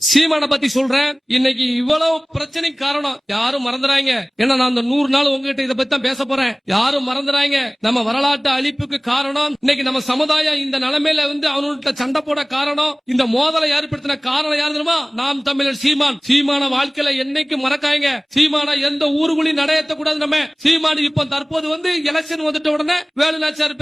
சீமான பத்தி சொல்றேன். இன்னைக்கு இவ்வளவு பிரச்சனை காரணம். யாரும் மறந்துறாங்க. ஏன்னா நான் அந்த நூறு நாள் உங்ககிட்ட இதை பத்தி தான் பேச போறேன். யாரும் மறந்துறாங்க. நம்ம வரலாற்று அழிப்புக்கு காரணம். இன்னைக்கு நம்ம சமுதாயம் இந்த நிலைமையில வந்து அவனுடைய சண்டை போட காரணம். இந்த மோதலை ஏற்படுத்தின காரணம் யாரு தெரியுமா? நாம் தமிழர் சீமான். சீமான வாழ்க்கையில என்னைக்கு மறக்காங்க சீமான எந்த ஊருக்குள்ளயும் நடையத்த கூடாது நம்ம. சீமான் இப்ப தற்போது வந்து எலெக்ஷன் வந்துட்ட உடனே வேலுநாச்சார்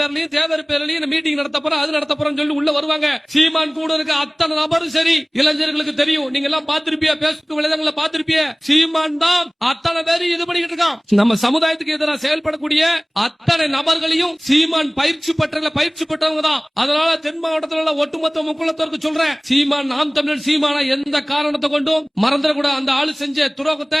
பேர்லயும் தேவர் பேர்லயும் மீட்டிங் நடத்த போறோம் அது நடத்த போறோம் சொல்லி உள்ள வருவாங்க. சீமான் கூட இருக்க அத்தனை நபரும் சரி. இளைஞர்களுக்கு தெரியும். நீங்க எல்லாம் பாத்திருப்பியா பேஸ்புக் பாத்திருப்பிய சீமான் தான் அத்தனை பேரும் இது பண்ணிக்கிட்டு இருக்கான். நம்ம சமுதாயத்துக்கு எதிராக செயல்படக்கூடிய அத்தனை நபர்களையும் சீமான் பயிற்சி பெற்ற பயிற்சி பெற்றவங்க தான். அதனால தென் மாவட்டத்தில் உள்ள ஒட்டுமொத்த முக்குளத்தோருக்கு சொல்றேன். சீமான் நாம் தமிழர் சீமான எந்த காரணத்தை கொண்டும் மறந்துடக்கூடாது. அந்த ஆளு செஞ்ச துரோகத்தை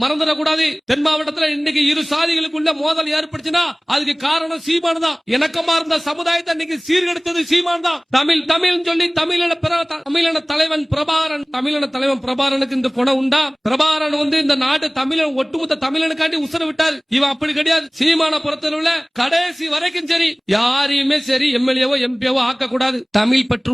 மறந்துடக்கூடாது. தென் மாவட்டத்தில் இன்னைக்கு இரு சாதிகளுக்குள்ள மோதல் ஏற்பட்டுச்சுன்னா அதுக்கு காரணம் சீமான் தான். இணக்கமா இருந்த சமுதாயத்தை இன்னைக்கு சீர்கெடுத்தது சீமான் தான். தமிழ் தமிழ் சொல்லி தமிழன பிற- தமிழின தலைவன் பிரபாரன் தமிழன தலைவன் பிரபாரனுக்கு இந்த குணம் உண்டா? பிரபாரன் வந்து இந்த நாடு தமிழன் ஒட்டுமொத்த தமிழனுக்காண்டி உசுர இவன் அப்படி கிடையாது. சீமான புறத்தில் உள்ள கடைசி வரைக்கும் சரி. யாரையுமே சரி எம்எல்ஏவோ எம்பிஓ ஆக்க கூடாது தமிழ் பற்று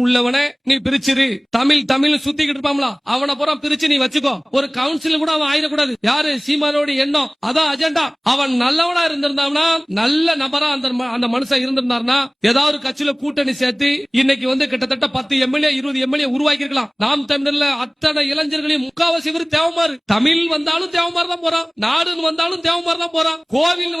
உள்ளவனை நீ பிரிச்சிரு. தமிழ் தமிழ் சுத்திக்கிட்டு இருப்பாங்களா அவனை புறம் பிரிச்சு நீ வச்சுக்கோ. ஒரு கவுன்சில் கூட அவன் ஆயிடக்கூடாது. யாரு? சீமானோட எண்ணம். அதான் அஜெண்டா அவன் நல்லவனா இருந்திருந்தான்னா நல்ல நபரா அந்த அந்த மனுஷன் இருந்திருந்தாருன்னா ஏதாவது கட்சியில கூட்டணி சேர்த்து இன்னைக்கு வந்து கிட்டத்தட்ட பத்து எம்எல்ஏ இருபது எம்எல்ஏ உருவாக்கி இருக்கலாம் நாம் தமிழர்ல அத்தனை இளைஞர்களையும் முக்காவாசி பேர் தேவமாறு தமிழ் வந்தாலும் தேவமாறு தான் போறான். நாடுன்னு வந்தாலும் தேவமாறு தான் போறான். கோவில்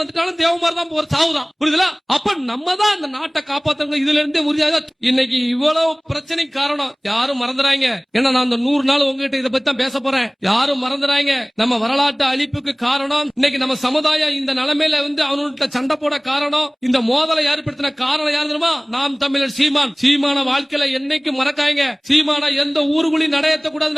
வந்துட்டாலும் தேவமாறு தான் போற சாவுதான். புரியுதுல? அப்ப நம்ம தான் அந்த நாட்டை காப்பாத்துறது இதுல இருந்தே உறுதியாக இன்னைக்கு இவ்வளவு பிரச்சனை காரணம். யாரும் மறந்துறாங்க. ஏன்னா நான் அந்த நூறு நாள் உங்ககிட்ட இதை பத்தி தான் பேச போறேன். யாரும் மறந்துறாங்க. நம்ம வரலாற்று அழிப்புக்கு காரணம். இன்னைக்கு நம்ம சமுதாயம் இந்த நிலைமையில வந்து அவனுடைய சண்டை போட காரணம். இந்த மோதலை ஏற்படுத்தின காரணம் யார் தெரியுமா? நாம் தமிழர் சீமான். சீமான வாழ்க்கையில என்னைக்கு மறக்காங்க சீமான எந்த ஊருக்குள்ளி நடையத்தை கூடாது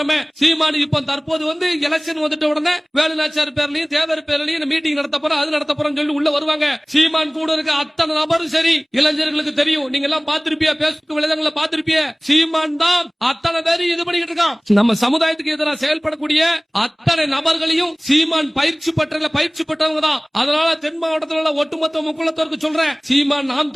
நம்ம சீமான் இப்ப தற்போது வந்து எலெக்ஷன் வந்துட்ட உடனே வேலுநாச்சியார் பேர்லயும் தேவர் பேர்லயும் மீட்டிங் நடத்த போறோம் அது நடத்த போறோம் சொல்லி உள்ள வருவாங்க. சீமான் கூட இருக்க அத்தனை நபரும் சரி இளைஞர்களுக்கு தெரியும். நீங்க எல்லாம் பாத்திருப்பியா பேஸ்புக் விளையாடங்களை பாத்திருப்பிய சீமான் தான் அத்தனை பேரும் இது பண்ணிக்கிட்டு இருக்கான். நம்ம சமுதாயத்துக்கு எதிராக செயல்படக்கூடிய அத்தனை நபர்களையும் சீமான் பயிற்சி பெற்ற பயிற்சி பெற்றவங்க தான். அதனால தென் மாவட்டத்தில் உள்ள ஒட்டுமொத்த முக்குளத்தோருக்கு சொல்றேன் சீமான் நாம்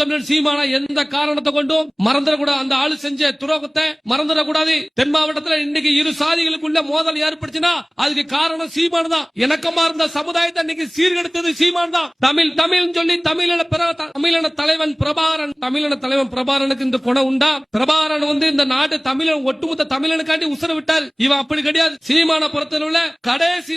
தமிழர் சீமானா எந்த காரணத்தை கொண்டும் மறந்துடக்கூடாது. அந்த ஆளு செஞ்ச துரோகத்தை மறந்துடக்கூடாது. தென் மாவட்டத்தில் இன்னைக்கு இரு சாதிகளுக்குள்ள மோதல் ஏற்பட்டுச்சுன்னா அதுக்கு காரணம் சீமான் தான். இணக்கமா இருந்த சமுதாயத்தை இன்னைக்கு சீர்கெடுத்தது சீமான் தான். தமிழ் தமிழ் சொல்லி தமிழின பிற- தமிழின தலைவன் பிரபாரன் தமிழின தலைவன் பிரபாரனுக்கு இந்த குணம் உண்டா? பிரபாரன் வந்து இந்த நாட்டு தமிழன் ஒட்டுமொத்த தமிழனுக்காண்டி உசுர விட்டார். இவன் அப்படி கிடையாது. சீமான புறத்தில் உள்ள கடைசி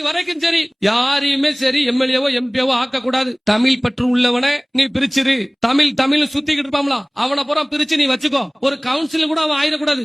வரைக்கும் சரி. யாரையுமே சரி எம்எல்ஏவோ எம்பிஓவோ ஆக்க கூடாது தமிழ் பற்று உள்ளவனை நீ பிரிச்சிரு. தமிழ் தமிழ் சுத்திக்கிட்டு இருப்பாங்களா அவனை புறம் பிரிச்சு நீ வச்சுக்கோ. ஒரு கவுன்சில் கூட அவன் ஆயிடக்கூடாது.